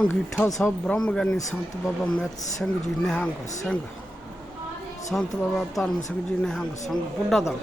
ਅੰਗੀਠਾ ਸਾਹਿਬ, ਬ੍ਰਹਮ ਗਿਆਨੀ ਸੰਤ ਬਾਬਾ ਮਹਿਤ ਸਿੰਘ ਜੀ ਨਿਹੰਗ ਸਿੰਘ, ਸੰਤ ਬਾਬਾ ਧਰਮ ਸਿੰਘ ਜੀ ਨਿਹੰਗ ਸਿੰਘ, ਬੁੱਢਾ ਦਲ।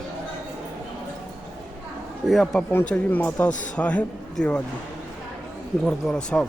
ਇਹ ਆਪਾਂ ਪਹੁੰਚੇ ਜੀ ਮਾਤਾ ਸਾਹਿਬ ਦੇਵਾ ਜੀ, ਗੁਰਦੁਆਰਾ ਸਾਹਿਬ।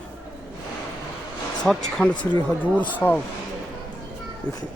ਸੱਚਖੰਡ ਸ੍ਰੀ ਹਜੂਰ ਸਾਹਿਬ ਵਿਖੇ।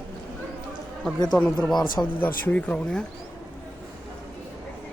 ਅੱਗੇ ਤੁਹਾਨੂੰ ਦਰਬਾਰ ਸਾਹਿਬ ਦੇ ਦਰਸ਼ਨ ਵੀ ਕਰਾਉਣੇ ਆ।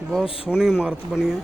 ਬਹੁਤ ਸੋਹਣੀ ਇਮਾਰਤ ਬਣੀ ਹੈ।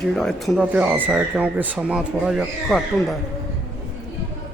ਜਿਹੜਾ ਇੱਥੋਂ ਦਾ ਇਤਿਹਾਸ ਹੈ, ਕਿਉਂਕਿ ਸਮਾਂ ਥੋੜਾ ਜਿਹਾ ਘੱਟ ਹੁੰਦਾ ਹੈ।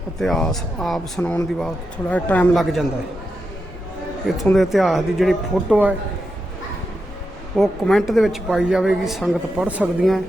ਇਤਿਹਾਸ ਆਪ ਸੁਣਾਉਣ ਦੀ ਬਾਤ ਥੋੜਾ ਜਿਹਾ ਟਾਈਮ ਲੱਗ ਜਾਂਦਾ ਹੈ। ਇੱਥੋਂ ਦੇ ਇਤਿਹਾਸ ਦੀ ਜਿਹੜੀ ਫੋਟੋ ਹੈ, ਉਹ ਕਮੈਂਟ ਦੇ ਵਿੱਚ ਪਾਈ ਜਾਵੇਗੀ, ਸੰਗਤ ਪੜ੍ਹ ਸਕਦੀਆਂ ਹੈ।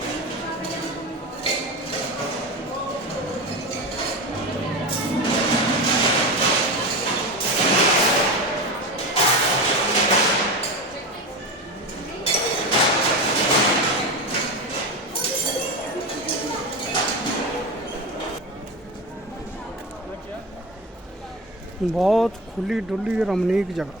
ਬਹੁਤ ਖੁੱਲੀ ਡੁੱਲੀ ਰਮਣੀਕ ਜਗ੍ਹਾ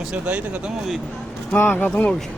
ਮਸ਼ਰਦਾਈ ਤਾਂ ਖਤਮ ਹੋ ਗਈ ਹਾਂ ਖਤਮ ਹੋ ਗਈ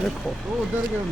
ਦੇਖੋ ਉਧਰ ਗਏ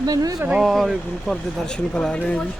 ਮੈਨੂੰ ਵੀ ਪਤਾ ਸਾਰੇ ਗੁਰੂ ਘਰ ਦੇ ਦਰਸ਼ਨ ਕਰਾ ਰਹੇ ਹਾਂ ਜੀ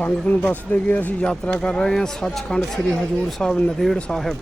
ਸੰਗਤ ਨੂੰ ਦੱਸਦੇ ਕਿ ਅਸੀਂ ਯਾਤਰਾ ਕਰ ਰਹੇ ਹਾਂ ਸੱਚਖੰਡ ਸ੍ਰੀ ਹਜੂਰ ਸਾਹਿਬ ਨਦੇੜ ਸਾਹਿਬ।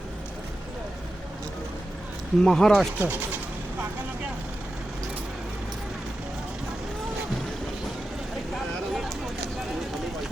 ਮਹਾਰਾਸ਼ਟਰ।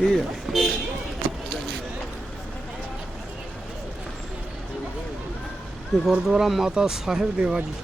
ਇਹ ਆ। ਗੁਰਦੁਆਰਾ ਮਾਤਾ ਸਾਹਿਬ ਦੇਵਾ ਜੀ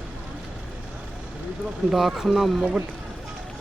ਡਾਕਖਾਨਾ ਮੁਗਟ,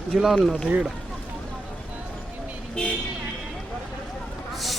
ਜ਼ਿਲ੍ਹਾ ਨਦੇੜ।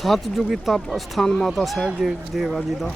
ਸਤਜੁਗੀ ਤਪ ਸਥਾਨ ਮਾਤਾ ਸਾਹਿਬ ਜੀ, ਦੇਵਾ ਜੀ ਦਾ।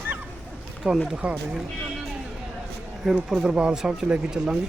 ਤੁਹਾਨੂੰ ਦਿਖਾ ਰਹੇ ਹਾਂ। ਫਿਰ ਉੱਪਰ ਦਰਬਾਰ ਸਾਹਿਬ ਚ ਲੈ ਕੇ ਚੱਲਾਂਗੇ।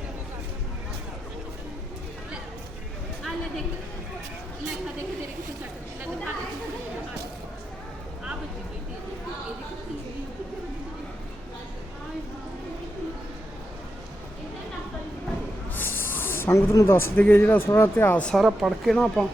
ਸੰਗਤ ਨੂੰ ਦੱਸ ਦਈਏ ਜਿਹੜਾ ਸਾਰਾ ਇਤਿਹਾਸ ਸਾਰਾ ਪੜ੍ਹ ਕੇ ਨਾ ਆਪਾਂ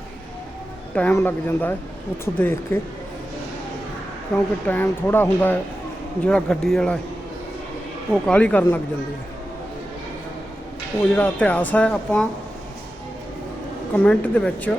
ਟਾਈਮ ਲੱਗ ਜਾਂਦਾ ਹੈ ਉੱਥੋਂ ਦੇਖ ਕੇ, ਕਿਉਂਕਿ ਟਾਈਮ ਥੋੜਾ ਹੁੰਦਾ ਹੈ, ਜਿਹੜਾ ਗੱਡੀ ਵਾਲਾ ਉਹ ਕਾਹਲੀ ਕਰਨ ਲੱਗ ਜਾਂਦੀ ਹੈ। ਉਹ ਜਿਹੜਾ ਇਤਿਹਾਸ ਹੈ, ਆਪਾਂ ਕਮੈਂਟ ਦੇ ਵਿੱਚ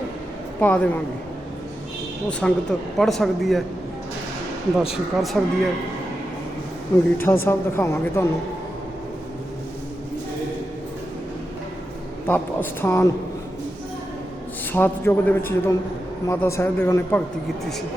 ਪਾ ਦੇਵਾਂਗੇ। ਉਹ ਸੰਗਤ ਪੜ੍ਹ ਸਕਦੀ ਹੈ, ਦਰਸ਼ਨ ਕਰ ਸਕਦੀ ਹੈ। ਅੰਗੀਠਾ ਸਾਹਿਬ ਦਿਖਾਵਾਂਗੇ ਤੁਹਾਨੂੰ। ਤਪ ਅਸਥਾਨ ਸਤਯੁਗ ਦੇ ਵਿੱਚ ਜਦੋਂ ਮਾਤਾ ਸਾਹਿਬ ਦੇ ਨੇ ਭਗਤੀ ਕੀਤੀ ਸੀ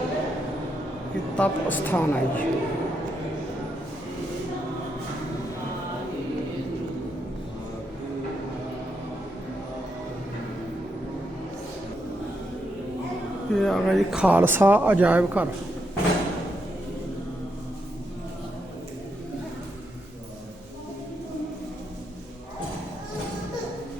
ਕਿ ਤਪ ਅਸਥਾਨ ਹੈ ਜੀ। ਇਹ ਆ ਗਿਆ ਜੀ ਖਾਲਸਾ ਅਜਾਇਬ ਘਰ।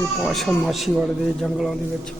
ਸੱਚੇ ਪਾਤਸ਼ਾਹ ਮਾਛੀਵਾੜੇ ਦੇ ਜੰਗਲਾਂ ਦੇ ਵਿੱਚ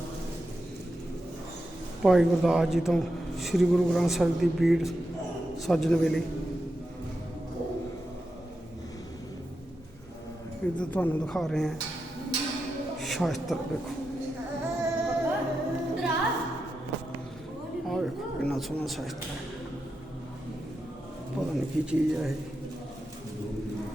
ਭਾਈ ਗੁਰਦਾਸ ਜੀ ਤੋਂ ਸ੍ਰੀ ਗੁਰੂ ਗ੍ਰੰਥ ਸਾਹਿਬ ਦੀ ਬੀੜ ਸਾਜਣ ਵੇਲੇ। ਇਹ ਤੁਹਾਨੂੰ ਦਿਖਾ ਰਹੇ ਹਾਂ। ਸ਼ਾਸਤਰ ਦੇਖੋ। ਆਹ ਵੇਖੋ ਕਿੰਨਾ ਸੋਹਣਾ ਸ਼ਾਸਤਰ ਹੈ। ਪਤਾ ਨਹੀਂ ਕੀ ਚੀਜ਼ ਹੈ ਇਹ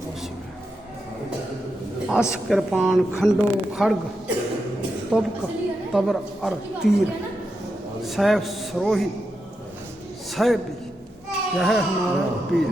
ਬਹੁਤ ਸੋਹਣਾ ਅਸ ਕਿਰਪਾਨ ਖੰਡੋ ਖੜਗ, ਤਬਕ, ਤਬਰ, ਅਰ, ਤੀਰ। ਸੈਫ ਸਰੋਹੀ, ਸਹਿਬ ਯਹ ਹੈ ਹਮਾਰਾ ਪੀਰ।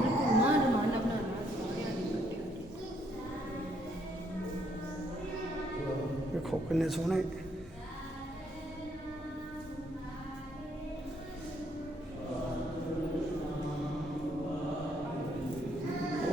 ਵੇਖੋ ਕਿੰਨੇ ਸੋਹਣੇ।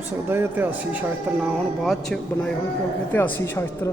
ਸਕਦਾ ਹੈ ਇਤਿਹਾਸੀ ਸ਼ਾਸਤਰ ਨਾ ਹੋਣ, ਬਾਅਦ ਚ ਬਣਾਏ ਹੋਣ, ਕਿਉਂਕਿ ਇਤਿਹਾਸੀ ਸ਼ਾਸਤਰ,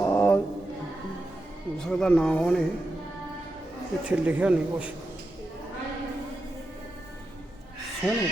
ਆ, ਹੋ ਸਕਦਾ ਨਾ ਹੋਣ ਇੱਥੇ ਲਿਖਿਆ ਨਹੀਂ ਕੁਛ। ਸੋਹਣੇ,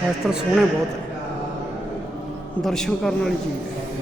ਸ਼ਾਸਤਰ ਸੋਹਣੇ ਬਹੁਤ ਦਰਸ਼ਨ ਕਰਨ ਵਾਲੀ ਚੀਜ਼ ਹੈ।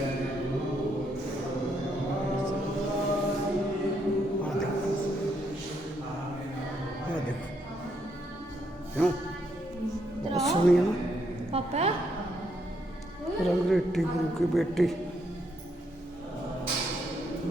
ਰੰਗ ਗੁਰੂ ਕੀ ਬੇਟੀ।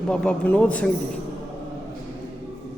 ਬਾਬਾ ਵਿਨੋਦ ਸਿੰਘ ਜੀ,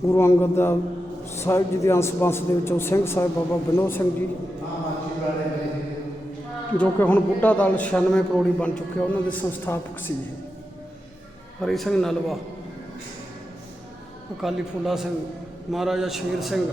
ਗੁਰੂ ਅੰਗਦ ਦਾ ਸਾਹਿਬ ਜੀ ਦੇ ਅੰਸ਼ ਬੰਸ ਦੇ ਵਿੱਚੋਂ ਸਿੰਘ ਸਾਹਿਬ ਬਾਬਾ ਵਿਨੋਦ ਸਿੰਘ ਜੀ, ਜੋ ਕਿ ਹੁਣ ਬੁੱਢਾ ਦਲ 96 ਕਰੋੜੀ ਬਣ ਚੁੱਕਿਆ, ਉਹਨਾਂ ਦੇ ਸੰਸਥਾਪਕ ਸੀ ਹਰੀ ਸਿੰਘ ਨਲਵਾ, ਅਕਾਲੀ ਫੂਲਾ ਸਿੰਘ, ਮਹਾਰਾਜਾ ਸ਼ੇਰ ਸਿੰਘ,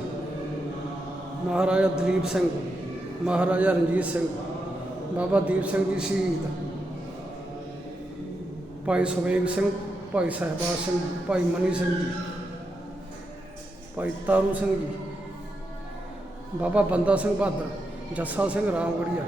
ਮਹਾਰਾਜਾ ਦਲੀਪ ਸਿੰਘ, ਮਹਾਰਾਜਾ ਰਣਜੀਤ ਸਿੰਘ, ਬਾਬਾ ਦੀਪ ਸਿੰਘ ਜੀ ਸ਼ਹੀਦ। ਭਾਈ ਸੁਵੇਗ ਸਿੰਘ, ਭਾਈ ਸਹਿਬਾਜ ਸਿੰਘ, ਭਾਈ ਮਨੀ ਸਿੰਘ ਜੀ, ਭਾਈ ਤਾਰੂ ਸਿੰਘ ਜੀ, ਬਾਬਾ ਬੰਦਾ ਸਿੰਘ ਬਹਾਦਰ, ਜੱਸਾ ਸਿੰਘ ਰਾਮਗੜੀਆ,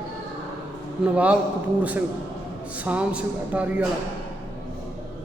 ਨਵਾਬ ਕਪੂਰ ਸਿੰਘ, ਸਾਮ ਸਿੰਘ ਅਟਾਰੀ ਵਾਲਾ,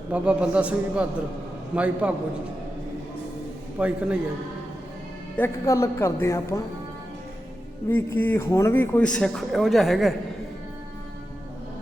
ਬਾਬਾ ਬੰਦਾ ਸਿੰਘ ਜੀ ਬਹਾਦਰ, ਮਾਈ ਭਾਗੋ ਜੀ, ਭਾਈ ਕਨਈਆ ਜੀ। ਇੱਕ ਗੱਲ ਕਰਦੇ ਆ ਆਪਾਂ ਵੀ ਕੀ ਹੁਣ ਵੀ ਕੋਈ ਸਿੱਖ ਇਹੋ ਜਿਹਾ ਹੈਗਾ?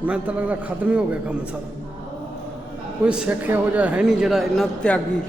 ਮੈਨੂੰ ਤਾਂ ਲੱਗਦਾ ਖਤਮ ਹੀ ਹੋ ਗਿਆ ਕੰਮ ਸਾਰਾ। ਕੋਈ ਸਿੱਖ ਇਹੋ ਜਿਹਾ ਹੈ ਨਹੀਂ ਜਿਹੜਾ ਇੰਨਾ ਤਿਆਗੀ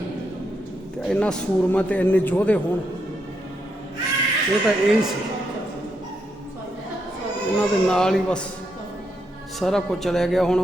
ਤੇ ਇੰਨਾ ਸੂਰਮਾ ਤੇ ਇੰਨੇ ਯੋਧੇ ਹੋਣ। ਇਹ ਤਾਂ ਇਹ ਹੀ ਸੀ। ਉਹਨਾਂ ਦੇ ਨਾਲ ਹੀ ਬਸ ਸਾਰਾ ਕੁਝ ਚਲਿਆ ਗਿਆ। ਹੁਣ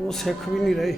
ਉਹ ਸਿੱਖ ਵੀ ਨਹੀਂ ਰਹੇ।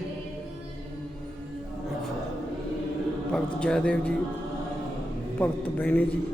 ਭਗਤ ਜੈਦੇਵ ਜੀ, ਭਗਤ ਬੈਣੀ ਜੀ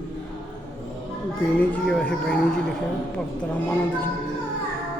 ਬੈਣੀ ਜੀ ਇਹ ਬੈਣੀ ਜੀ ਲਿਖਿਆ, ਭਗਤ ਰਾਮਾਨੰਦ ਜੀ।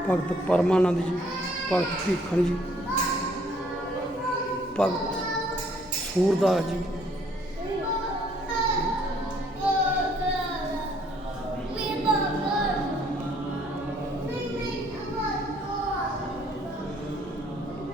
ਭਗਤ ਪਰਮਾਨੰਦ ਜੀ, ਭਗਤ ਭੀਖਣ ਜੀ, ਭਗਤ ਸੂਰਦਾਸ ਜੀ।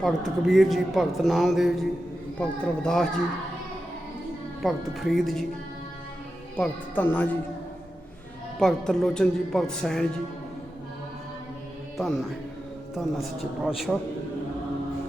ਭਗਤ ਕਬੀਰ ਜੀ, ਭਗਤ ਨਾਮਦੇਵ ਜੀ, ਭਗਤ ਰਵਿਦਾਸ ਜੀ, ਭਗਤ ਫਰੀਦ ਜੀ, ਭਗਤ ਧੰਨਾ ਜੀ, ਭਗਤ ਲੋਚਨ ਜੀ, ਭਗਤ ਸੈਣ ਜੀ। ਧੰਨ ਹੈ। ਧੰਨ ਹੈ ਸੱਚੇ ਪਾਤਸ਼ਾਹ।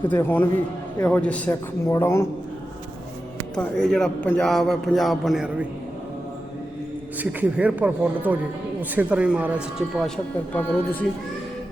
ਕਿਤੇ ਹੁਣ ਵੀ ਇਹੋ ਜਿਹੇ ਸਿੱਖ ਮੋੜ ਆਉਣ, ਤਾਂ ਇਹ ਜਿਹੜਾ ਪੰਜਾਬ ਹੈ, ਪੰਜਾਬ ਬਣਿਆ ਰਵੇ। ਸਿੱਖੀ ਫੇਰ ਪ੍ਰਫੁੱਲਤ ਹੋ ਜੇ। ਉਸੇ ਤਰ੍ਹਾਂ ਹੀ ਮਹਾਰਾਜ ਸੱਚੇ ਪਾਤਸ਼ਾਹ, ਕਿਰਪਾ ਕਰੋ ਤੁਸੀਂ।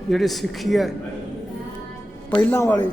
ਜਿਹੜੀ ਸਿੱਖੀ ਹੈ, ਪਹਿਲਾਂ ਵਾਲੇ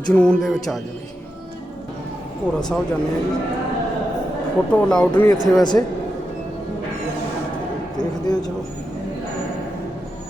ਜਨੂਨ ਦੇ ਵਿੱਚ ਆ ਜਾਵੇ। ਭੋਰਾ ਸਾਹਿਬ ਜਾਂਦੇ ਆ ਜੀ। ਫੋਟੋ ਅਲਾਉਡ ਨਹੀਂ ਇੱਥੇ ਵੈਸੇ। ਦੇਖਦੇ ਆ, ਚਲੋ।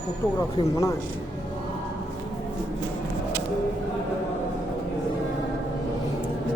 ਫੋਟੋਗ੍ਰਾਫੀ ਮਨਾ ਹੈ।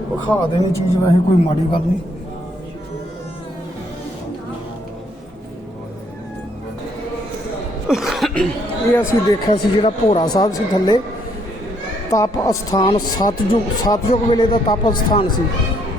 ਵਿਖਾ ਦੇਣੀ ਚੀਜ਼ ਵੈਸੇ ਕੋਈ ਮਾੜੀ ਗੱਲ ਨਹੀਂ। ਇਹ ਅਸੀਂ ਦੇਖਿਆ ਸੀ ਜਿਹੜਾ ਭੋਰਾ ਸਾਹਿਬ ਸੀ ਥੱਲੇ, ਤਪ ਅਸਥਾਨ ਸਤਜੁਗ ਸਤਜੁਗ ਵੇਲੇ ਦਾ ਤਪ ਅਸਥਾਨ ਸੀ,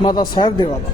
ਮਾਤਾ ਸਾਹਿਬ ਦੇਵਾ ਦਾ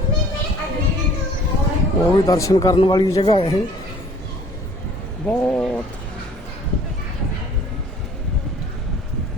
ਉਹ ਵੀ ਦਰਸ਼ਨ ਕਰਨ ਵਾਲੀ ਜਗ੍ਹਾ ਹੈ ਇਹ। ਬਹੁਤ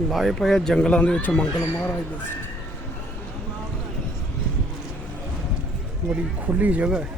ਲਾਏ ਪਏ ਆ ਜੰਗਲਾਂ ਦੇ ਵਿੱਚ ਮੰਗਲ ਮਹਾਰਾਜ ਦੇ ਬੜੀ ਖੁੱਲੀ ਜਗ੍ਹਾ ਹੈ।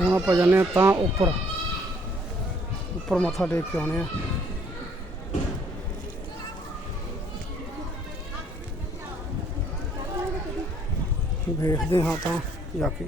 ਹੁਣ ਆਪਾਂ ਜਾਂਦੇ ਹਾਂ ਤਾਂ ਉੱਪਰ। ਉੱਪਰ ਮੱਥਾ ਟੇਕ ਕੇ ਆਉਣੇ ਆ ਵੇਖਦੇ ਹਾਂ ਤਾਂ ਜਾ ਕੇ।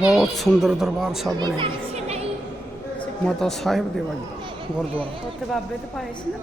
ਬਹੁਤ ਸੁੰਦਰ ਦਰਬਾਰ ਸਾਹਿਬ ਬਣੇ ਨੇ। ਮਾਤਾ ਸਾਹਿਬ ਦੇਵਾ ਜੀ ਗੁਰਦੁਆਰਾ। ਉੱਥੇ ਬਾਬੇ ਤੇ ਪਾਏ ਸੀ ਨਾ?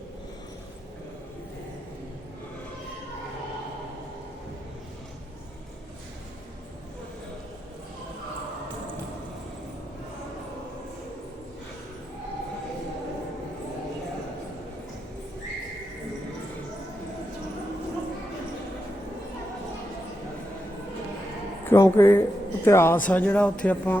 ਕਿਉਂਕਿ ਇਤਿਹਾਸ ਆ ਜਿਹੜਾ, ਉੱਥੇ ਆਪਾਂ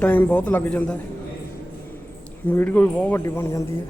ਟਾਈਮ ਬਹੁਤ ਲੱਗ ਜਾਂਦਾ ਹੈ। ਵੀਡੀਓ ਵੀ ਬਹੁਤ ਵੱਡੀ ਬਣ ਜਾਂਦੀ ਹੈ।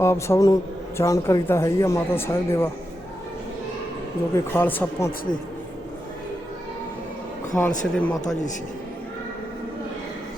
ਆਪ ਸਭ ਨੂੰ ਜਾਣਕਾਰੀ ਤਾਂ ਹੈ ਹੀ ਆ, ਮਾਤਾ ਸਾਹਿਬ ਦੇਵਾ, ਜੋ ਕਿ ਖਾਲਸਾ ਪੰਥ ਦੇ, ਖਾਲਸੇ ਦੇ ਮਾਤਾ ਜੀ ਸੀ।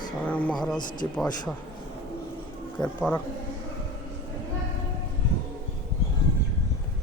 ਸਾਰਾ ਮਹਾਰਾਜ, ਸੱਚੇ ਪਾਤਸ਼ਾਹ, ਕਿਰਪਾ ਰੱਖ।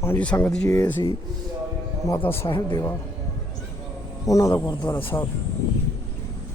ਹਾਂਜੀ, ਸੰਗਤ ਜੀ, ਇਹ ਸੀ ਮਾਤਾ ਸਾਹਿਬ ਦੇਵਾ। ਉਹਨਾਂ ਦਾ ਗੁਰਦੁਆਰਾ ਸਾਹਿਬ,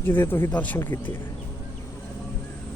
ਜਿਹਦੇ ਤੁਸੀਂ ਦਰਸ਼ਨ ਕੀਤੇ। ਹੈ।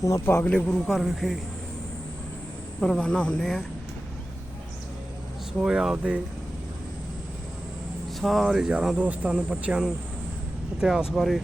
ਹੁਣ ਆਪਾਂ ਅਗਲੇ ਗੁਰੂ ਘਰ ਵਿਖੇ ਰਵਾਨਾ ਹੁੰਨੇ ਆ। ਸੋ ਇਹ ਆਪਦੇ ਸਾਰੇ ਯਾਰਾਂ ਦੋਸਤਾਂ ਨੂੰ, ਬੱਚਿਆਂ ਨੂੰ ਇਤਿਹਾਸ ਬਾਰੇ,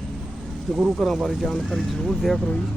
ਗੁਰੂ ਘਰਾਂ ਬਾਰੇ ਜਾਣਕਾਰੀ ਜ਼ਰੂਰ ਦਿਆ ਕਰੋ ਜੀ।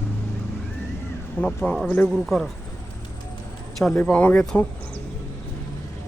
ਹੁਣ ਆਪਾਂ ਅਗਲੇ ਗੁਰੂ ਘਰ ਚਾਲੇ ਪਾਵਾਂਗੇ ਇੱਥੋਂ,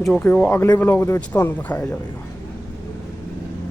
ਜੋ ਕਿ ਉਹ ਅਗਲੇ ਵਲੌਗ ਦੇ ਵਿੱਚ ਤੁਹਾਨੂੰ ਦਿਖਾਇਆ ਜਾਵੇਗਾ।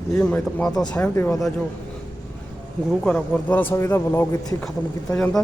ਇਹ ਮੈਂ ਤਾਂ ਮਾਤਾ ਸਾਹਿਬ ਦੇਵਾ ਦਾ ਜੋ ਗੁਰੂ ਘਰ ਗੁਰਦੁਆਰਾ ਸਾਹਿਬ, ਇਹਦਾ ਵਲੌਗ ਇੱਥੇ ਖਤਮ ਕੀਤਾ ਜਾਂਦਾ।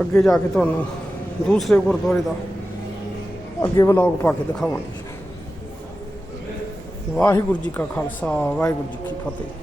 ਅੱਗੇ ਜਾ ਕੇ ਤੁਹਾਨੂੰ ਦੂਸਰੇ ਗੁਰਦੁਆਰੇ ਦਾ ਅੱਗੇ ਵਲੌਗ ਪਾ ਕੇ ਦਿਖਾਵਾਂਗੇ। ਵਾਹਿਗੁਰੂ ਜੀ ਕਾ ਖਾਲਸਾ, ਵਾਹਿਗੁਰੂ ਜੀ ਕੀ ਫਤਿਹ।